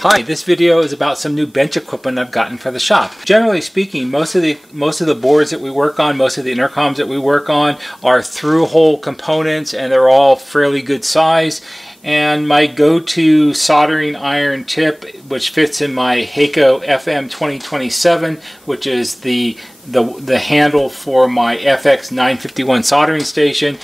Hi, this video is about some new bench equipment I've gotten for the shop. Generally speaking, most of the most of the boards that we work on, most of the intercoms that we work on are through-hole components and they're all fairly good size. And my go-to soldering iron tip, which fits in my Hakko FM 2027, which is the the, the handle for my FX 951 soldering station,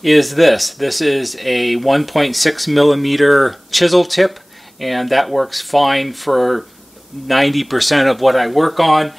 is this. This is a 1.6 millimeter chisel tip and that works fine for 90% of what I work on.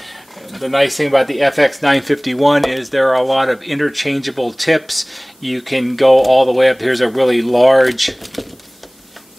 The nice thing about the FX 951 is there are a lot of interchangeable tips. You can go all the way up. Here's a really large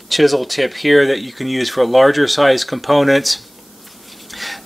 chisel tip here that you can use for larger size components.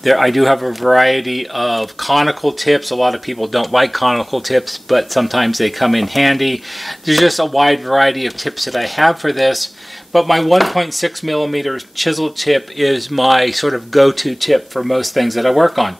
There, I do have a variety of conical tips. A lot of people don't like conical tips, but sometimes they come in handy. There's just a wide variety of tips that I have for this. But my 1.6 millimeter chisel tip is my sort of go-to tip for most things that I work on.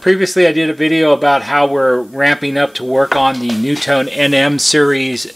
Previously I did a video about how we're ramping up to work on the NuTone NM series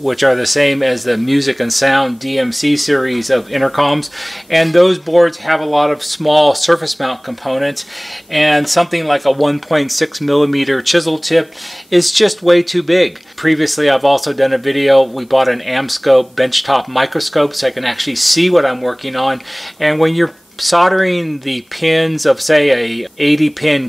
which are the same as the music and sound DMC series of intercoms. And those boards have a lot of small surface mount components and something like a 1.6 millimeter chisel tip is just way too big. Previously I've also done a video, we bought an AmScope benchtop microscope so I can actually see what I'm working on. And when you're soldering the pins of say a 80 pin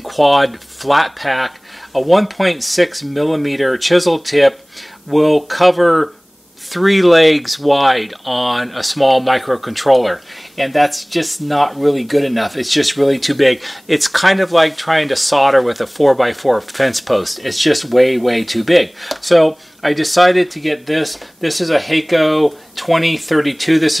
quad flat pack, a 1.6 millimeter chisel tip will cover three legs wide on a small microcontroller. And that's just not really good enough. It's just really too big. It's kind of like trying to solder with a 4x4 fence post. It's just way way too big. So I decided to get this. This is a Hakko 2032 this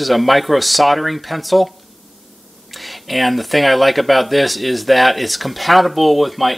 is a micro soldering pencil. And the thing I like about this is that it's compatible with my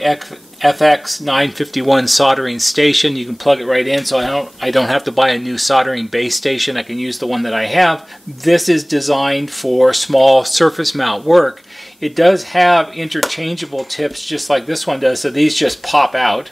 FX951 soldering station. You can plug it right in so I don't, I don't have to buy a new soldering base station. I can use the one that I have. This is designed for small surface mount work. It does have interchangeable tips just like this one does, so these just pop out.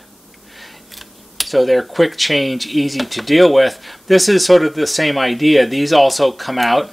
So they're quick change, easy to deal with. This is sort of the same idea. These also come out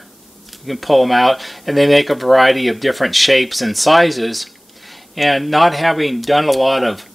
you can pull them out and they make a variety of different shapes and sizes. And not having done a lot of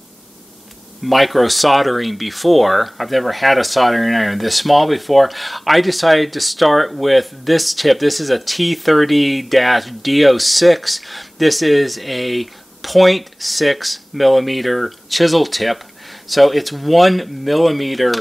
micro soldering before, I've never had a soldering iron this small before, I decided to start with this tip. This is a T30-DO6. This is a 0.6 millimeter chisel tip. So it's one millimeter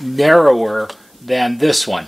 narrower than this one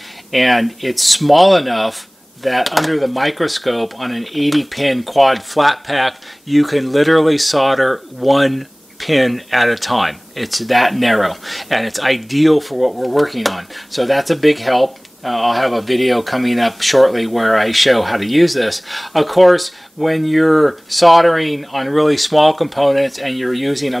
and it's small enough that under the microscope on an 80 pin quad flat pack you can literally solder one pin at a time. It's that narrow and it's ideal for what we're working on. So that's a big help. Uh, I'll have a video coming up shortly where I show how to use this. Of course, when you're soldering on really small components and you're using a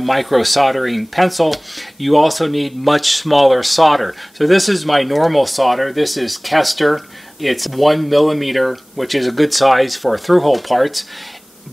micro soldering pencil, you also need much smaller solder. So this is my normal solder. This is Kester. It's one millimeter, which is a good size for through-hole parts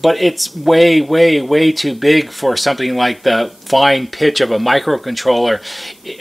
but it's way, way, way too big for something like the fine pitch of a microcontroller.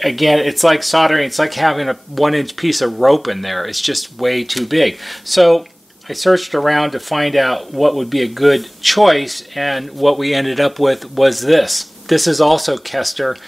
Again, it's like soldering, it's like having a one inch piece of rope in there. It's just way too big. So I searched around to find out what would be a good choice, and what we ended up with was this. This is also Kester.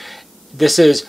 This is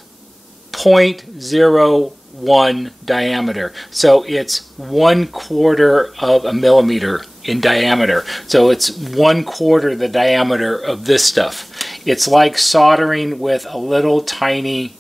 0.01 diameter. So it's one quarter of a millimeter in diameter. So it's one quarter the diameter of this stuff. It's like soldering with a little tiny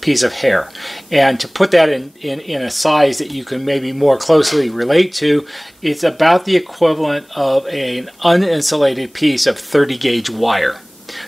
piece of hair. And to put that in, in, in a size that you can maybe more closely relate to, it's about the equivalent of an uninsulated piece of 30 gauge wire.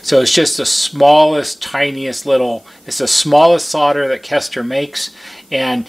So it's just the smallest, tiniest little, it's the smallest solder that Kester makes. And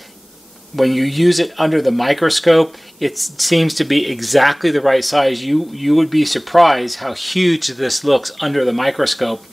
when you use it under the microscope, it seems to be exactly the right size. You, you would be surprised how huge this looks under the microscope.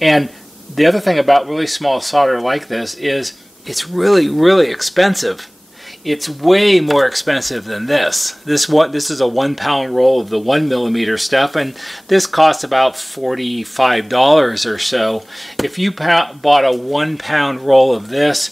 And the other thing about really small solder like this is it's really, really expensive. It's way more expensive than this. This what this is a one pound roll of the one millimeter stuff, and this costs about forty-five dollars or so. If you bought a one pound roll of this,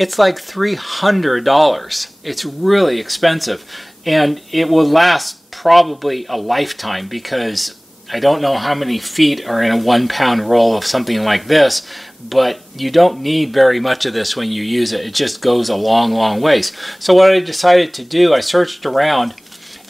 it's like $300. It's really expensive. and it will last probably a lifetime because I don't know how many feet are in a one pound roll of something like this, but you don't need very much of this when you use it. It just goes a long, long ways. So what I decided to do, I searched around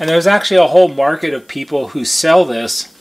and there's actually a whole market of people who sell this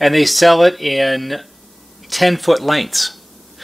and they sell it in 10 foot lengths.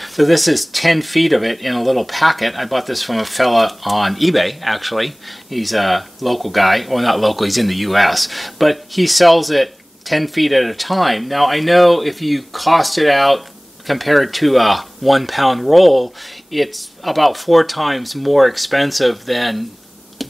So this is 10 feet of it in a little packet. I bought this from a fella on eBay, actually. He's a local guy, well not local, he's in the US. But he sells it 10 feet at a time. Now I know if you cost it out compared to a one pound roll, it's about four times more expensive than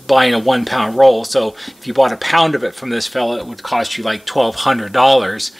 buying a one pound roll. So if you bought a pound of it from this fella, it would cost you like $1,200.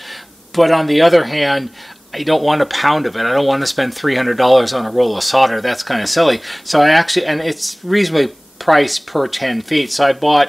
But on the other hand, I don't want a pound of it. I don't want to spend $300 on a roll of solder. That's kind of silly. So I actually, and it's reasonably priced per 10 feet. So I bought,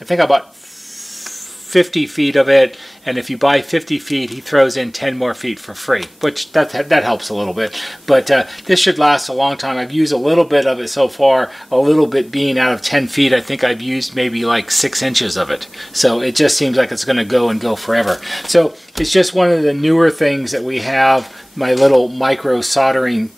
I think I bought 50 feet of it and if you buy 50 feet he throws in 10 more feet for free which that that helps a little bit. But uh, this should last a long time. I've used a little bit of it so far a little bit being out of 10 feet. I think I've used maybe like six inches of it. So it just seems like it's going to go and go forever. So it's just one of the newer things that we have my little micro soldering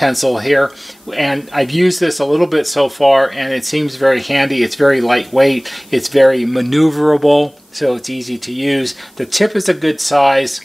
pencil here and I've used this a little bit so far and it seems very handy it's very lightweight it's very maneuverable so it's easy to use. The tip is a good size.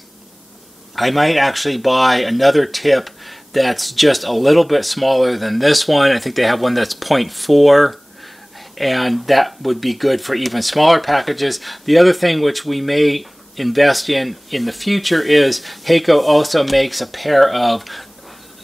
I might actually buy another tip that's just a little bit smaller than this one. I think they have one that's 0.4 and that would be good for even smaller packages. The other thing which we may invest in in the future is Hakko also makes a pair of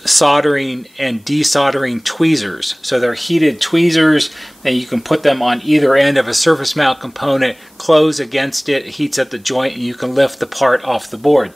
soldering and desoldering tweezers. So they're heated tweezers and you can put them on either end of a surface mount component, close against it, it heats up the joint and you can lift the part off the board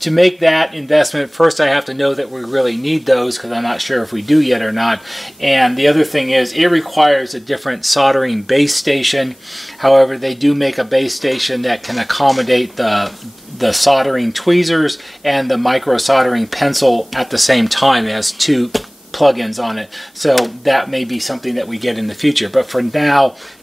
to make that investment, first I have to know that we really need those because I'm not sure if we do yet or not. And the other thing is it requires a different soldering base station. However, they do make a base station that can accommodate the the soldering tweezers and the micro soldering pencil at the same time. It has two plugins on it. So that may be something that we get in the future. But for now,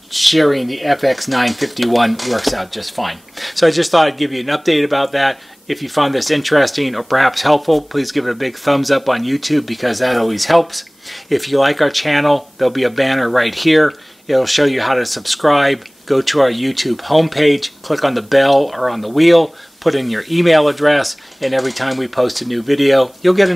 sharing the FX951 works out just fine. So I just thought I'd give you an update about that. If you found this interesting or perhaps helpful, please give it a big thumbs up on YouTube because that always helps. If you like our channel, there'll be a banner right here. It'll show you how to subscribe. Go to our YouTube homepage, click on the bell or on the wheel, put in your email address, and every time we post a new video, you'll get a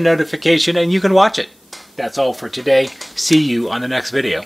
notification and you can watch it. That's all for today. See you on the next video.